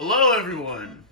Hello, everyone.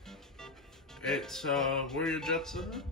It's uh, Warrior Jetson.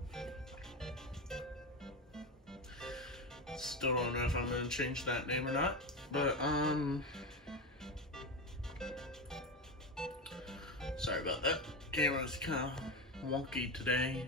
Still don't know if I'm gonna change that name or not, but um, sorry about that. Camera's kind of wonky today.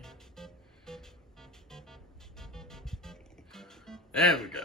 There we go.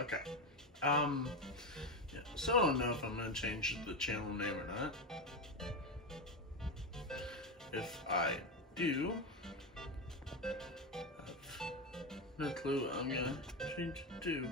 Okay. Um, yeah. So I don't know if I'm gonna change the channel name or not. If I do, no clue what I'm gonna change to.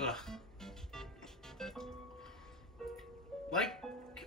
Ugh. Like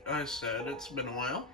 I said, it's been a while.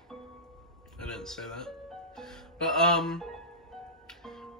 I didn't say that. But, um,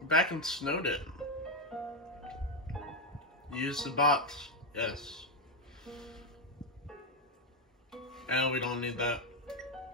back in Snowdin. Use the box. Yes. And we don't need that.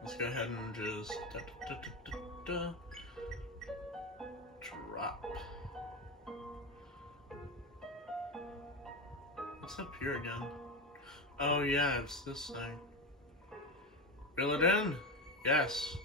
Let's go ahead and just da, da, da, drop. What's up here again? Oh yeah, it's this thing. Reel it in? Yes.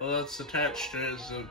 Well, that's attached as a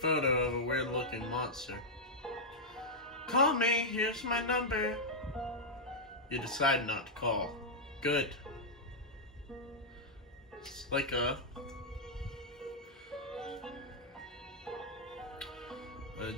photo of a weird looking monster. Call me, here's my number. You decide not to call. Good. Like a. a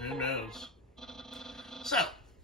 who knows? So,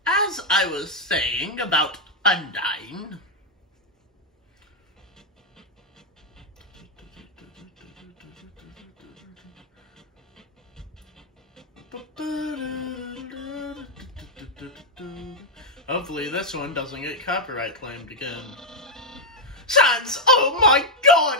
as I was saying about Undyne. Hopefully this one doesn't get copyright claimed again. Oh my god!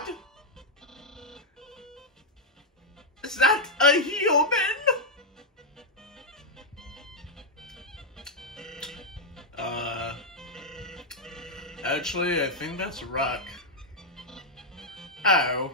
Is that a human? Uh, actually, I think that's a rock. Oh.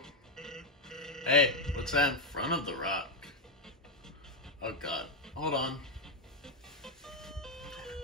Hey, what's that in front of the rock? Oh god, hold on.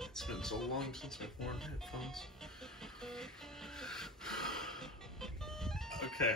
It's been so long since I've worn headphones. Okay.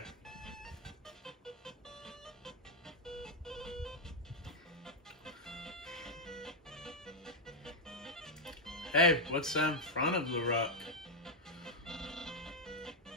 Hey, what's that in front of the rock?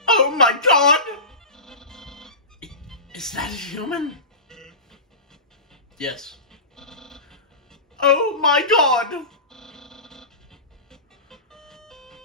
Oh my god! Is that a human? Yes. Oh my god!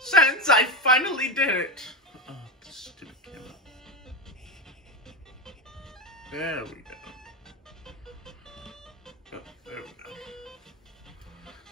Sans I finally did it! There we go. Oh, there we go.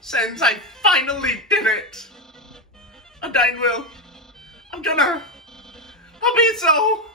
Sans I finally did it! Undyne will. I'm gonna. I'll be so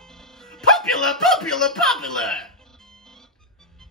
popular, popular, popular!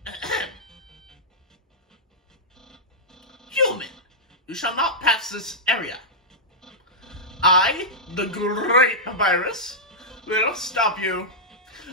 Human, you shall not pass this area. I, the great virus, will stop you.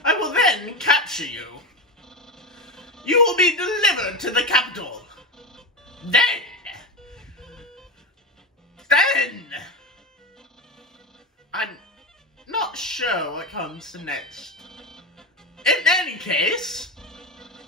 I will then capture you. You will be delivered to the capital. Then, then, I'm not sure what comes next. In any case,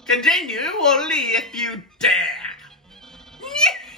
continue only if you dare.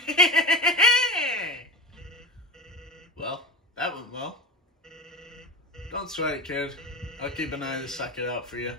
well, that went well. Don't sweat it, kid. I'll keep an eye to suck it out for you.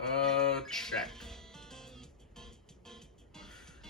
Uh, check.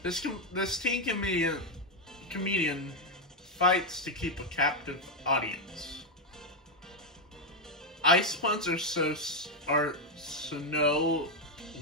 This com- this teen comedian comedian fights to keep a captive audience. Ice punts are so are so no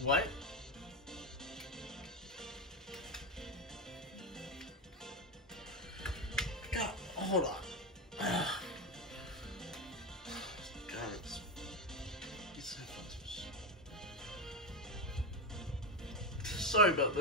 what?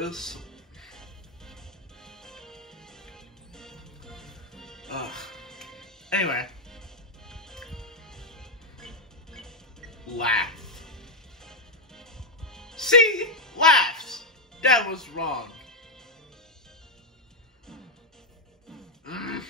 This. Ugh. Anyway. laugh. See? Laughs. That was wrong. Mm.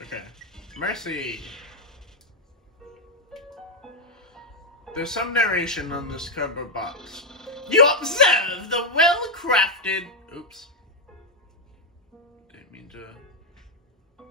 okay. Mercy. There's some narration on this cardboard box. You observe the well-crafted... Oops. Didn't mean to...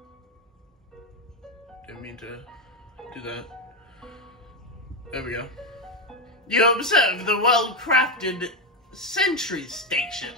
Didn't mean to do that. There we go. You observe the well-crafted sentry station.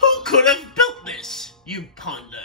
Who could have built this, you ponder?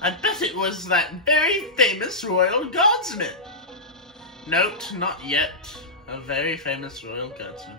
I bet it was that very famous royal guardsman. Note, not yet. A very famous royal guardsman.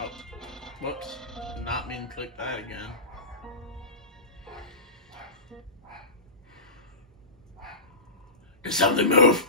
Oh, whoops. Did not mean to click that again. Did something move?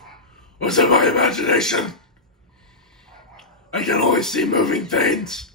Was it my imagination? I can only see moving things.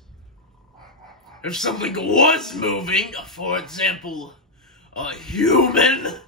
If something was moving, for example, a human,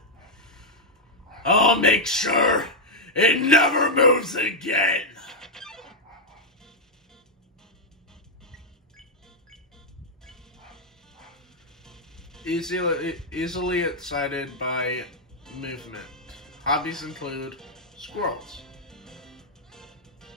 I'll make sure it never moves again. Easily, easily excited by movement. Hobbies include squirrels.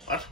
What?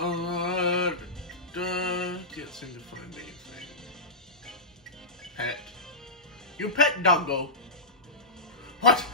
Uh, duh, can't seem to find anything. Pet. You pet doggo. What?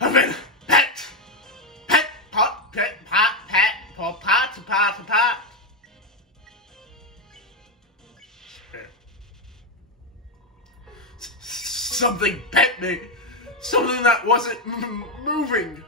I've been pet. Pet, pot, pet, pot, pet, pot, pot, pot, pot. Something pet me. Something that wasn't moving.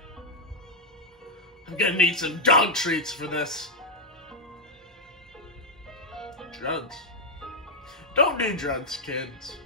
I'm gonna need some dog treats for this. Drugs. Don't do drugs, kids.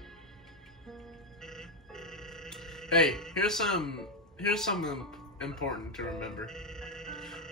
Hey, here's some here's something important to remember.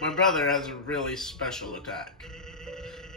My brother has a really special attack.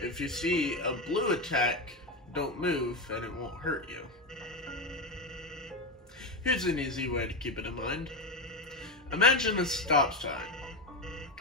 If you see a blue attack, don't move and it won't hurt you. Here's an easy way to keep it in mind. Imagine a stop sign.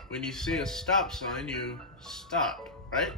When you see a stop sign, you stop, right?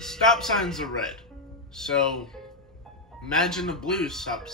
Stop signs are red. So, imagine a blue stop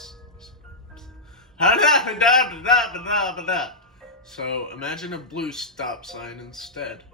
So, imagine a blue stop sign instead.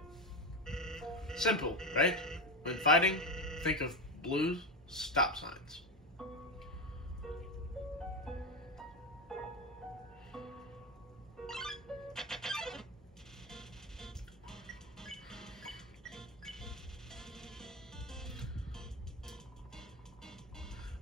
Simple, right? When fighting, think of blue stop signs.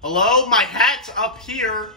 Hello? My hat's up here.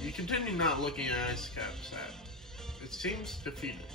You continue not looking at Ice Cap's hat. It seems defeated.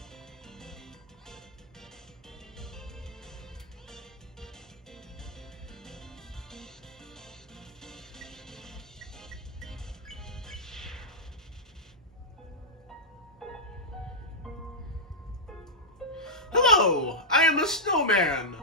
A snowman.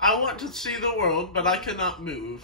I want to see the world, but I cannot move.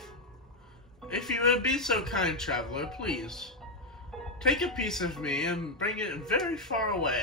If you would be so kind, traveler, please. Take a piece of me and bring it very far away.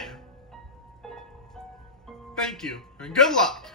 Thank you, and good luck!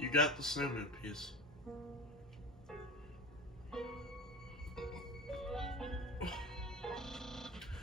You got the snowman piece.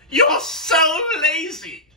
You're so lazy!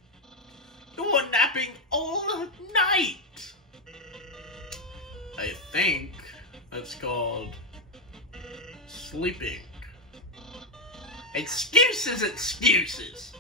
You were all night! I think that's called sleeping. Excuses, excuses.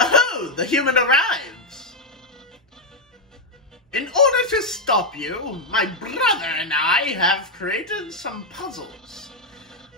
Oh, the human arrives. In order to stop you, my brother and I have created some puzzles.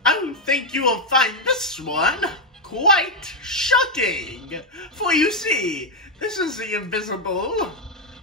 I think you will find this one quite shocking. For you see, this is the invisible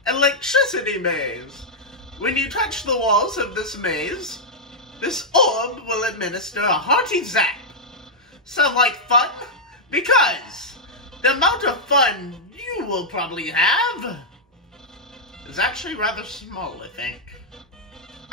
electricity maze. When you touch the walls of this maze, this orb will administer a hearty zap. Sound like fun? Because the amount of fun you will probably have is actually rather small, I think.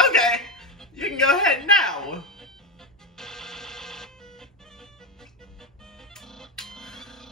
Okay, you can go ahead now.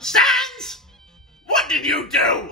Sans! What did you do?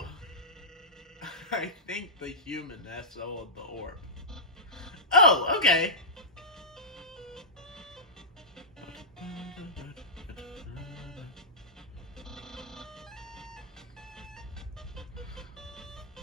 I think the human SO of the orb. Oh, okay.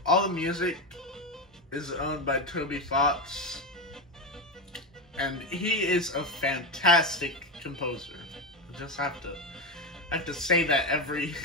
All the music is owned by Toby Fox, and he is a fantastic composer. I just have to, I have to say that every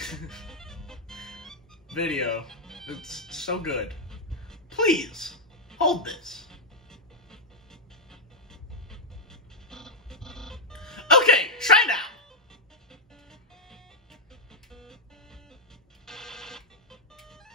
video. It's so good. Please hold this. Okay, try now.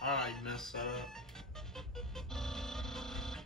I messed that up.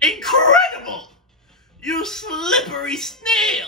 Incredible! You slippery snail!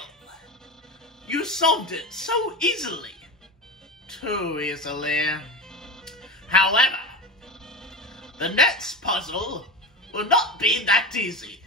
You solved it so easily. Too easily. However, the next puzzle will not be that easy.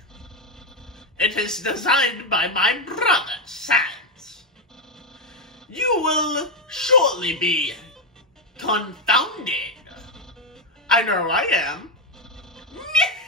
It is designed by my brother, Sans. You will shortly be confounded. I know I am.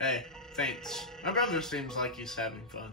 hey, thanks. My brother seems like he's having fun.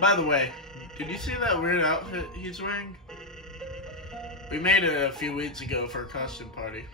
By the way, did you see that weird outfit he's wearing? We made it a few weeks ago for a costume party.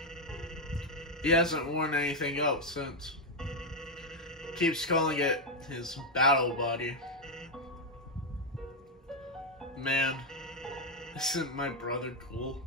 He hasn't worn anything else since. Keeps calling it his battle body. Man, isn't my brother cool?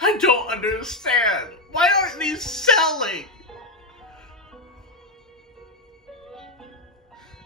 I don't understand. Why aren't these selling?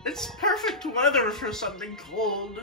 It's perfect weather for something cold.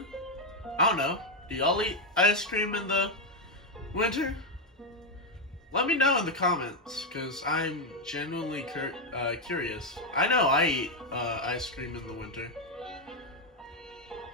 I don't know. Do y'all eat ice cream in the winter? Let me know in the comments, because I'm genuinely cur uh, curious. I know I eat uh, ice cream in the winter.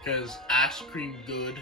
Because ice cream good.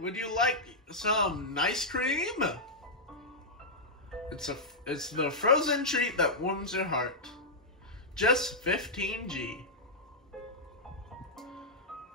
Would you like some ice cream? It's a it's the frozen treat that warms your heart. Just 15G.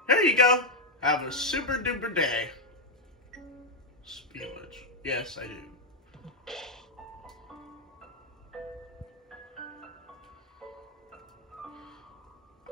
Here you go. Have a super duper day. Spillage. Yes, I do.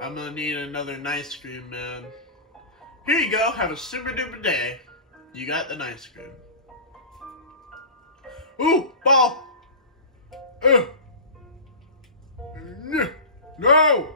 I'm gonna need another nice cream, man. Here you go. Have a super duper day. You got the nice cream. Ooh, ball. Uh. No.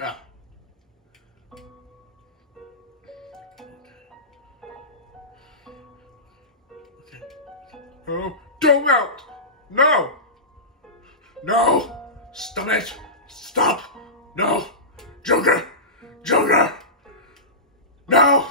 Ah. Okay. Oh, don't melt. No. No. Stop it. Stop. No. Joker. Joker. No.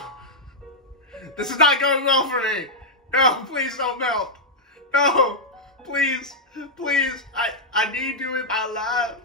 This is not going well for me. No, please don't melt. No, please, please. I I need you in my life.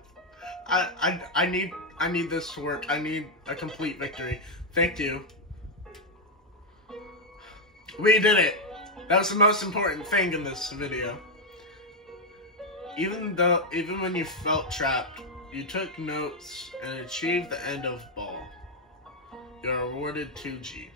I I I need I need this to work. I need a complete victory. Thank you. We did it. That was the most important thing in this video. Even though even when you felt trapped, you took notes and achieved the end of ball. You're awarded 2G.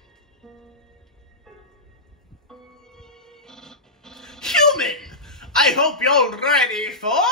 I hope you're ready for...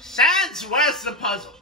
Sans, where's the puzzle?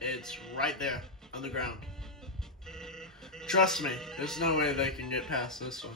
It's right there, on the ground. Trust me, there's no way they can get past this one.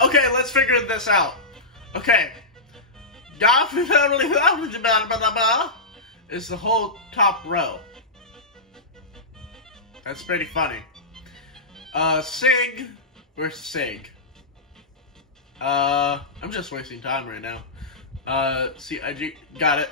Okay, let's figure this out. Okay. is the whole top row. That's pretty funny. Uh, Sig Where's Sig? Uh, I'm just wasting time right now. Uh, see, I g- got it.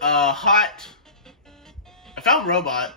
Uh, hot. I found robot.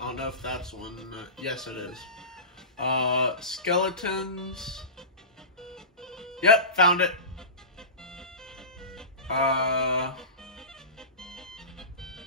I don't know if that's one. Uh, yes, it is. Uh, skeletons. Yep, found it. Uh,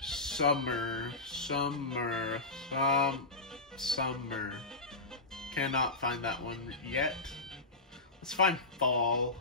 summer, summer, some, summer. Cannot find that one yet. Let's find fall.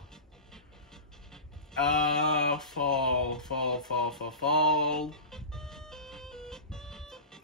Uh, fall, fall, fall, fall, fall.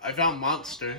I found monster.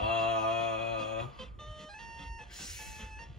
Uh,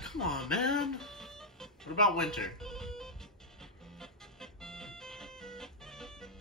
come on, man. What about winter?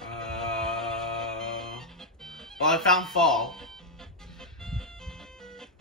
Uh, well, I found fall.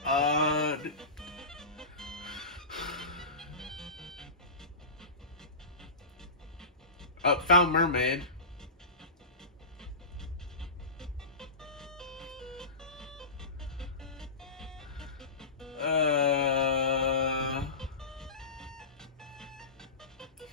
Uh, uh, found mermaid. Uh,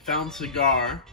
found cigar.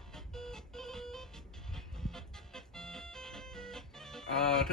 Uh,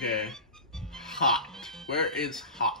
okay. Hot. Where is hot?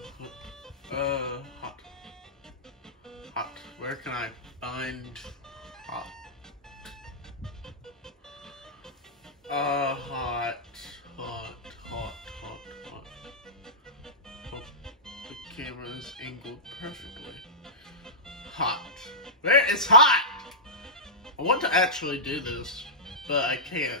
Actually do this, but I can't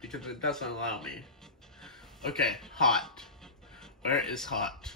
because it doesn't allow me. Okay, hot. Where is hot?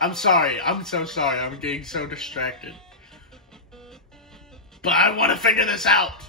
I'm sorry. I'm so sorry. I'm getting so distracted. But I want to figure this out.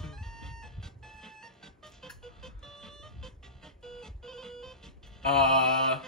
Uh.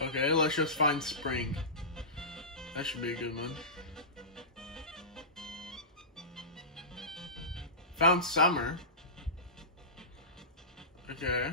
Okay, let's just find spring. That should be a good one. Found summer. Okay.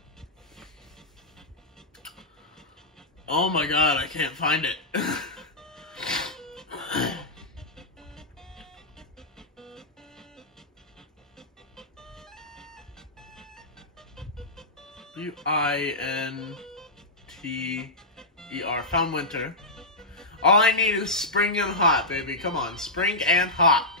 Need spring and hot, baby. Come on, spring and hot.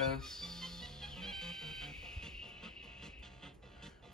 S.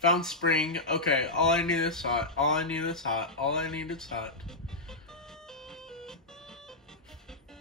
Found spring. Okay, all I need is hot. All I need is hot. All I need is hot.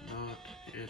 Not it.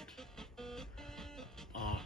Hot.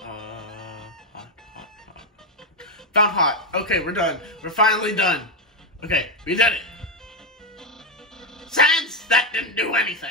Uh, hot, hot, hot. Found hot. Okay, we're done. We're finally done. Okay, we did it. Do anything.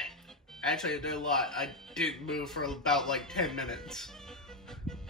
Actually, did a lot. I did move for about like 10 minutes.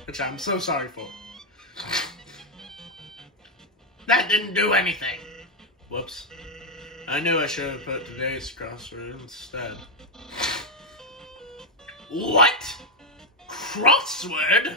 Which I'm so sorry for. That didn't do anything. Whoops. I knew I should have put today's crossword instead. What? Crossword?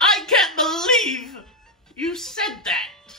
I can't believe you said that.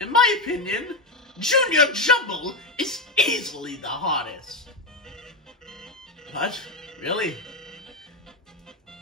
In my opinion, Junior Jumble is easily the hardest. What? Really?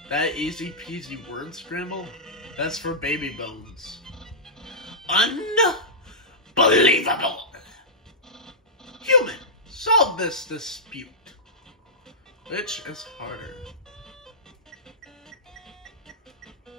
That easy peasy word scramble? That's for baby bones. Unbelievable! Human, solve this dispute. Which is harder?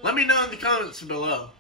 Let me know in the comments below.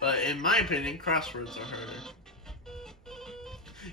But in my opinion, crosswords are harder.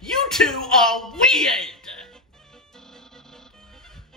You two are weird!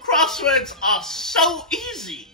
Crosswords are so easy.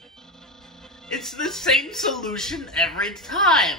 It's the same solution every time.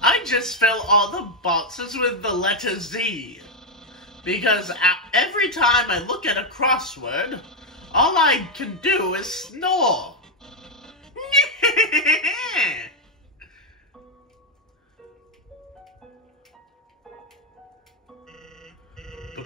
I just fill all the boxes with the letter Z. Because every time I look at a crossword, all I can do is snore.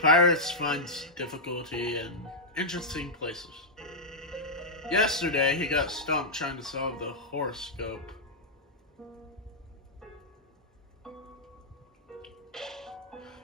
Papyrus finds difficulty in interesting places. Yesterday, he got stumped trying to solve the horoscope.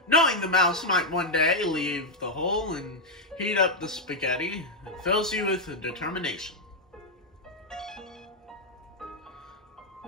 Knowing the mouse might one day leave the hole and heat up the spaghetti, it fills you with determination.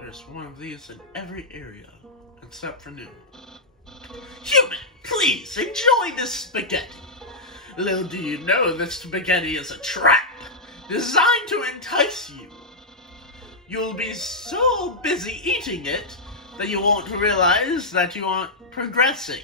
There's one of these in every area, except for new. Human, please enjoy this spaghetti. Little do you know this spaghetti is a trap, designed to entice you. You'll be so busy eating it that you won't realize that you aren't progressing.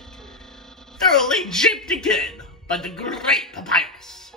Thoroughly japed again by the great papyrus.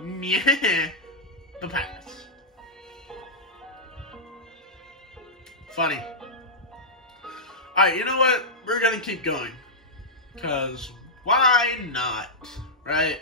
Meh, papyrus. Funny. Alright, you know what? We're gonna keep going. Because why not? Right?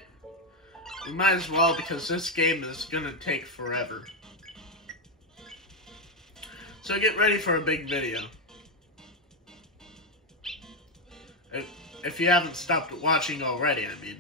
We might as well because this game is gonna take forever. So get ready for a big video. If, if you haven't stopped watching already, I mean.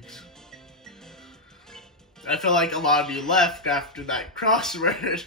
I feel like a lot of you left after that crossword.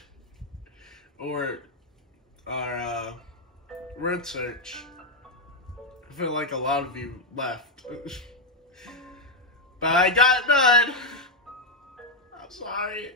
or our uh, word search. Feel like a lot of you left. but I got done. I'm sorry.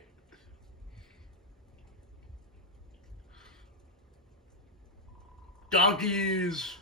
Doggies.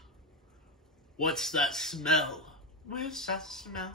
What's that smell? Where's that smell?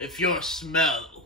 If your smell,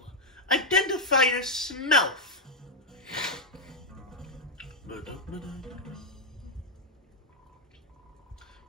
identify your smell.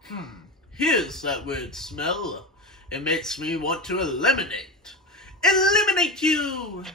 Hmm. Here's that word smell. It makes me want to eliminate. Eliminate you!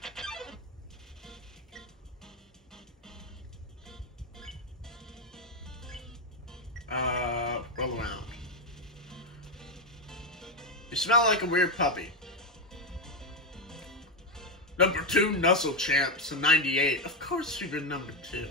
Uh, roll around. You smell like a weird puppy. Number two, Nuzzle Champs, 98. Of course you've been number two.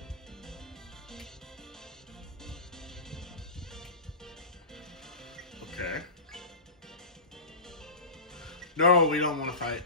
No, we don't want to fight.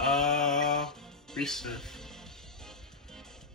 Uh, re-sniff.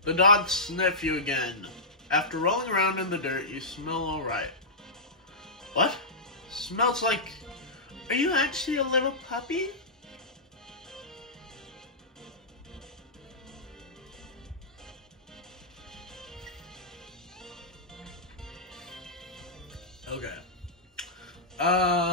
The dogs sniff you again. After rolling around in the dirt, you smell alright. What? Smells like... Are you actually a little puppy? Okay. Uh,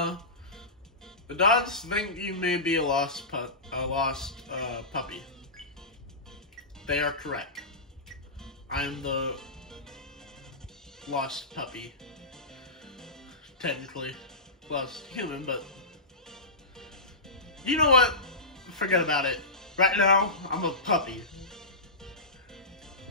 the dogs think you may be a lost pu- a lost uh, puppy. They are correct. I'm the lost puppy. Technically, lost human, but you know what? Forget about it. Right now, I'm a puppy.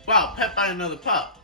Wow, pet by another pup.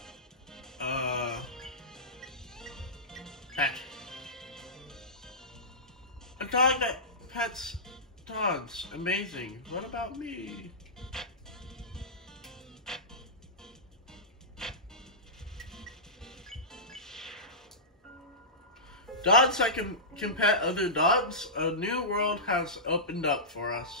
Dogs that can, pet other dogs, a new world has opened up for us.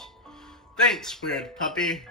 Thanks, weird puppy.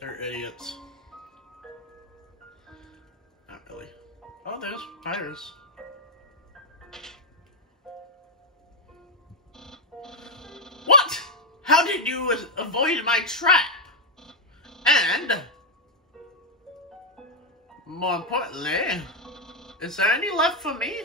They're idiots. Not really. Oh, there's fires. What? How did you avoid my trap? More importantly, is there any left for me?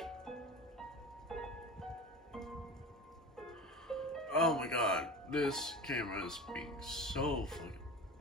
Oh my god, this camera is being so fucking.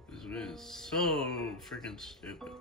This is so freaking stupid.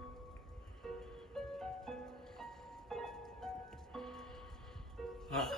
Ah,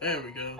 there we go.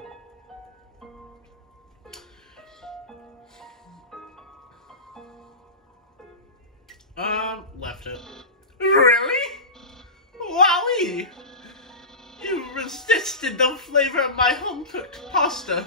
Resisted the flavor of my home cooked pasta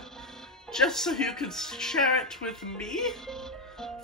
just so you could share it with me?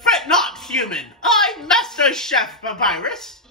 Fret not, human! I, Master Chef Papyrus,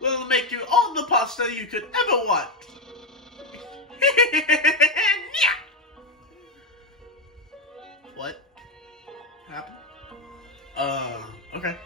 will make you all the pasta you could ever want. what happened? Uh, okay.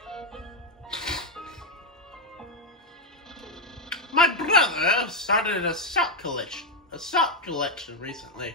My brother started a sock collection, a sock collection recently.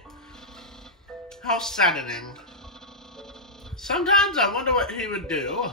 How saddening. Sometimes I wonder what he would do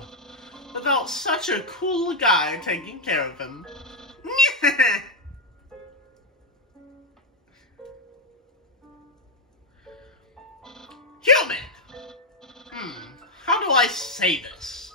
without such a cool guy taking care of him. Human! Hmm, how do I say this?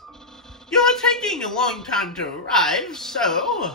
You're taking a long time to arrive, so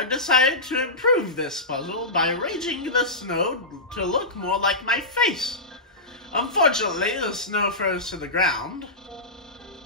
I decided to improve this puzzle by arranging the snow to look more like my face. Unfortunately, the snow froze to the ground.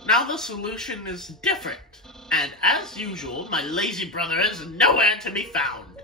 Now the solution is different, and as usual, my lazy brother is nowhere to be found.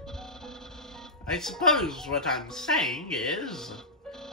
I suppose what I'm saying is,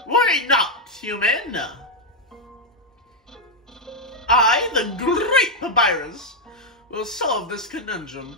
worry not, human. I, the great Papyrus, will solve this conundrum.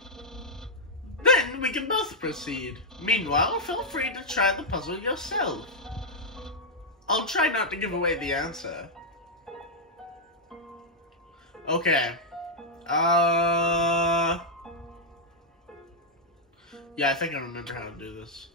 Then we can both proceed. Meanwhile, feel free to try the puzzle yourself. I'll try not to give away the answer. Okay. Uh. Yeah, I think I remember how to do this.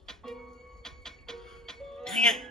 Dang it.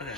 Okay.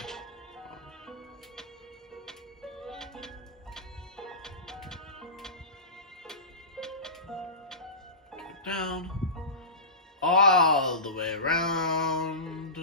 The way around.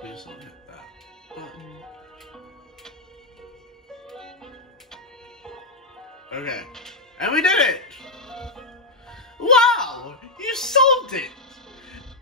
Please don't hit that button. Okay. And we did it! Wow! You solved it!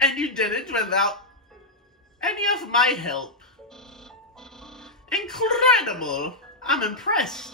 And you did it without any of my help. Incredible! I'm impressed.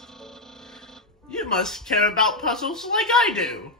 You must care about puzzles like I do.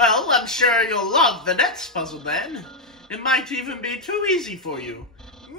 Well, I'm sure you'll love the next puzzle then. It might even be too easy for you.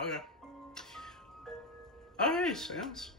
okay. Alright, Sans.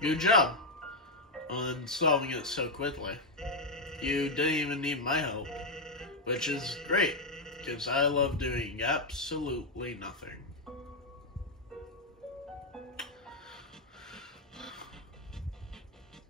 Good job on solving it so quickly. You didn't even need my help, which is great, because I love doing absolutely nothing.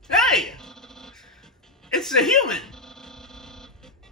Hey! It's a human!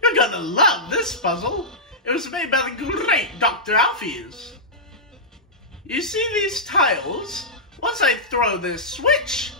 You're gonna love this puzzle! It was made by the great Dr. Alphys. You see these tiles? Once I throw this switch,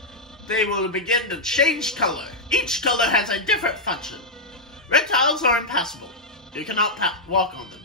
they will begin to change color. Each color has a different function. Red tiles are impassable. You cannot walk on them.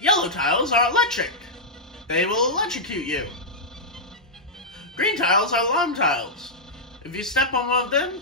Yellow tiles are electric. They will electrocute you. Green tiles are alarm tiles. If you step on one of them,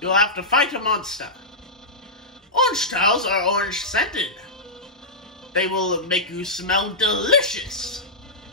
you'll have to fight a monster. Orange tiles are orange scented. They will make you smell delicious.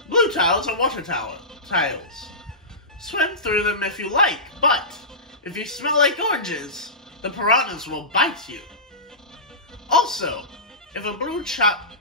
Blue tiles are water tower tiles. Swim through them if you like, but if you smell like oranges, the piranhas will bite you. Also, if a blue chop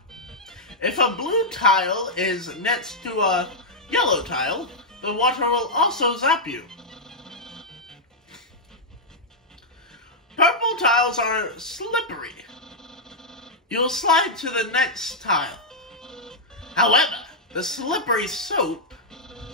if a blue tile is next to a yellow tile, the water will also zap you. Purple tiles are slippery. you'll slide to the next tile. However, the slippery soap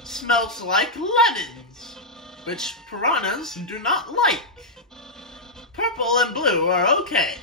smells like lemons, which piranhas do not like. Purple and blue are okay.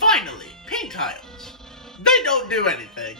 Finally, paint tiles. They don't do anything.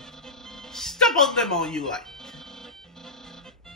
Step on them all you like.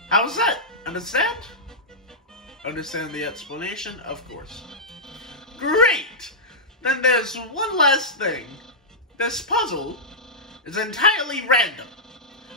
How's that? Understand? Understand the explanation? Of course. Great! Then there's one last thing. This puzzle is entirely random.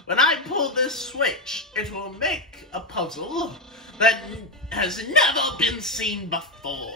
When I pull this switch, it will make a puzzle that has never been seen before.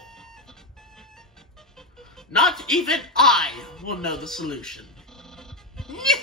Not even I will know the solution.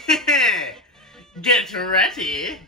Get ready.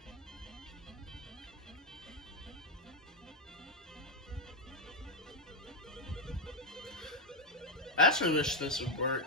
I actually wish this would work.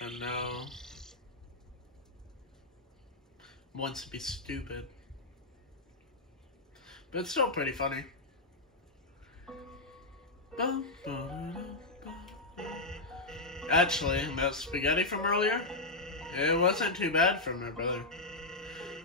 And now wants to be stupid. But it's still pretty funny. Actually, that spaghetti from earlier, it wasn't too bad for my brother.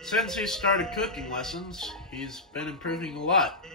Since he started cooking lessons, he's been improving a lot.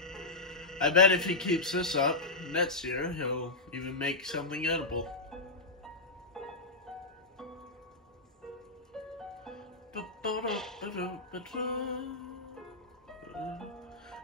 I bet if he keeps this up, next year he'll even make something edible.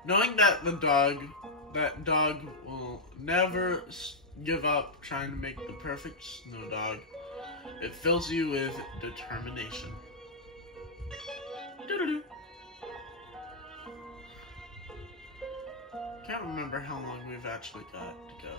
Knowing that the dog, that dog will never give up trying to make the perfect snow dog, it fills you with determination. Can't remember how long we've actually got to go.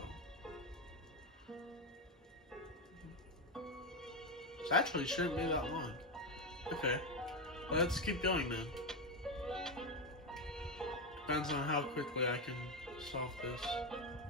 This actually shouldn't be that long. Okay. Let's keep going then. Depends on how quickly I can solve this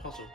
puzzle.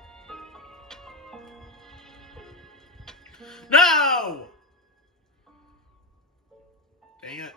Dang it.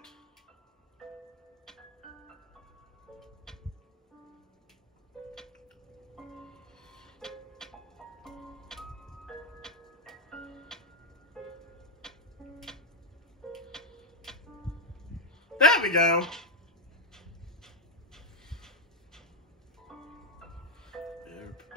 There we go.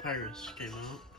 Papyrus came out.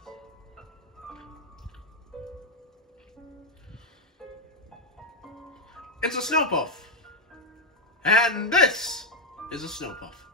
A snow puff.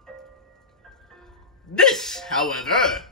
This, however,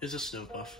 is a snow puff.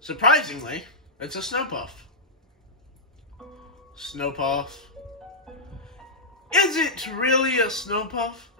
Surprisingly, it's a snow puff. Snow puff. Is it really a snow puff?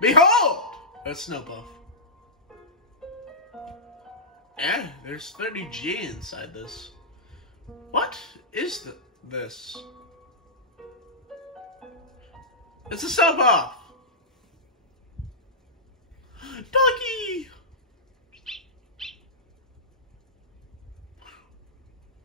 Behold! A snow puff. Eh, there's 30G inside this. What is the, this? It's a snow puff! Doggy!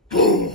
Boom!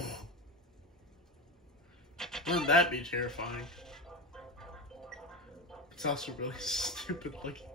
Wouldn't that be terrifying? It's also really stupid looking.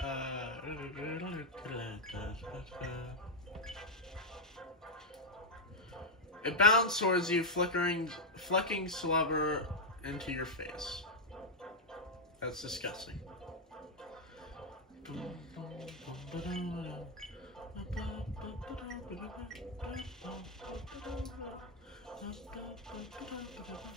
Uh, it bounces towards you, flickering, flicking slobber into your face. That's disgusting.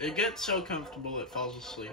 It gets so comfortable it falls asleep.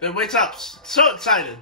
Then wakes up, so excited.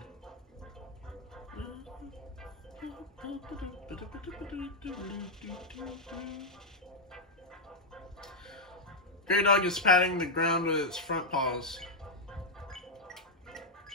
Greater Dog is patting the ground with its front paws.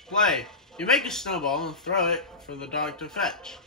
Play. You make a snowball and throw it for the dog to fetch.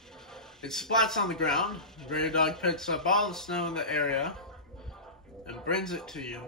It splats on the ground. Greater Dog picks up all the snow in the area and brings it to you.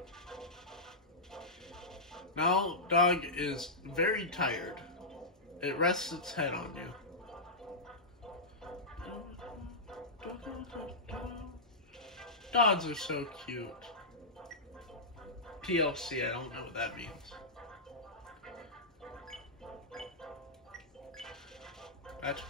Now, dog is very tired. It rests its head on you. Dogs are so cute. TLC, I don't know what that means. That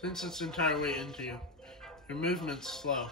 since it's entirely into you, your movement's slow,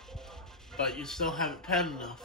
but you still haven't pet enough.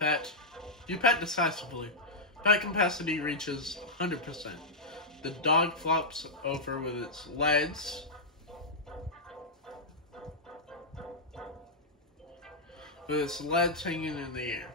Pet. You pet decisively. Pet capacity reaches 100%. The dog flops over with its legs. With its legs hanging in the air.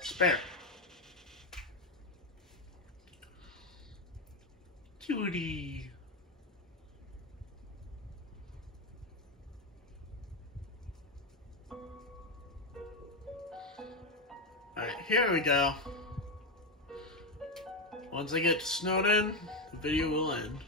Spare. Cutie. Here we go. Once I get to Snowdin, the video will end.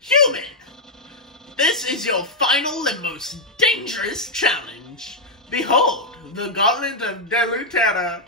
Human! This is your final and most dangerous challenge. Behold, the Gauntlet of Deadly Terror.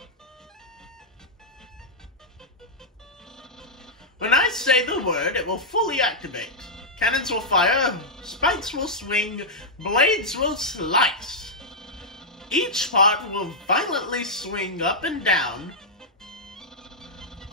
When I say the word, it will fully activate. Cannons will fire, spikes will swing, blades will slice. Each part will violently swing up and down.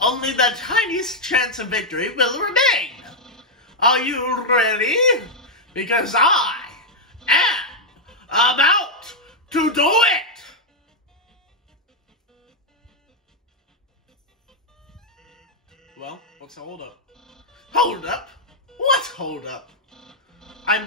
Only the tiniest chance of victory will remain. Are you ready? Because I am about to do it! Well, what's the hold up? Hold up? What hold up? I'm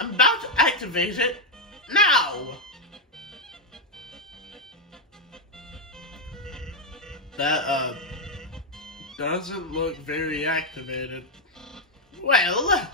I'm about to activate it now. That uh doesn't look very activated. Well,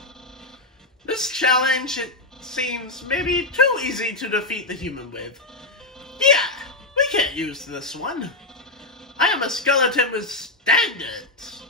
this challenge it seems maybe too easy to defeat the human with. Yeah, we can't use this one. I am a skeleton with standards.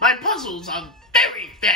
My puzzles are very fair.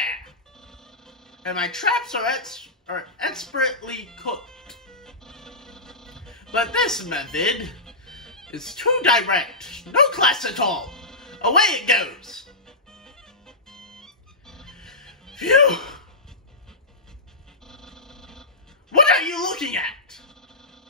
And my traps are, ex- are expertly cooked. But this method is too direct. No class at all. Away it goes. Phew. What are you looking at?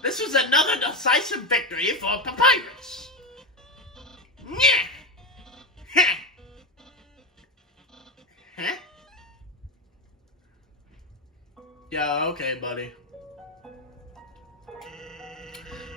This was another decisive victory for Papyrus. Nyeh. Yeah, okay, buddy.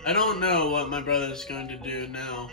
I don't know what my brother's going to do now.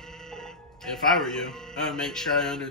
If I were you, I would make sure I under.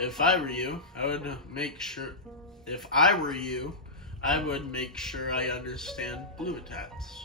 If I were you, I would make sure. If I were you, I would make sure I understand blue attacks.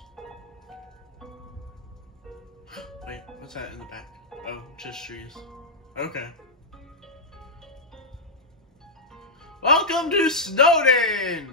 Wait, what's that in the back? Oh, just trees. Okay. Welcome to Snowdin!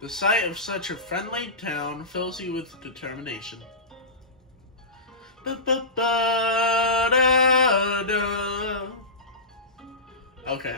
The sight of such a friendly town fills you with determination. Okay.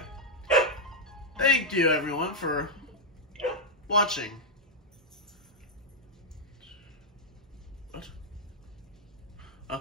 Thank you everyone for watching. What? Oh.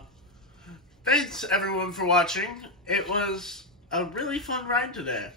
Thanks everyone for watching. It was a really fun ride today.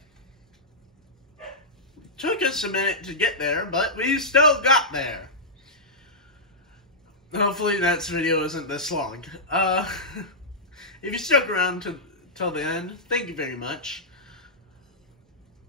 Took us a minute to get there, but we still got there. Hopefully next video isn't this long. Uh, if you stuck around to, till the end, thank you very much.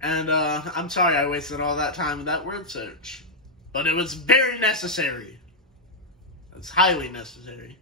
And uh, I'm sorry I wasted all that time with that word search. But it was very necessary. It's highly necessary.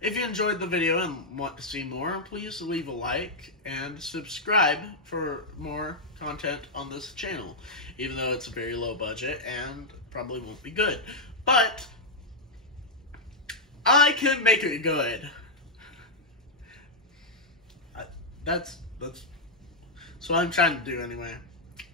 If you enjoyed the video and want to see more, please leave a like and subscribe for more content on this channel. Even though it's a very low budget and probably won't be good. But I can make it good. That's that's that's what I'm trying to do anyway.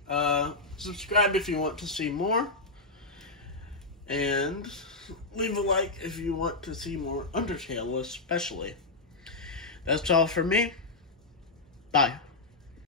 Uh, subscribe if you want to see more, and leave a like if you want to see more Undertale, especially. That's all for me. Bye.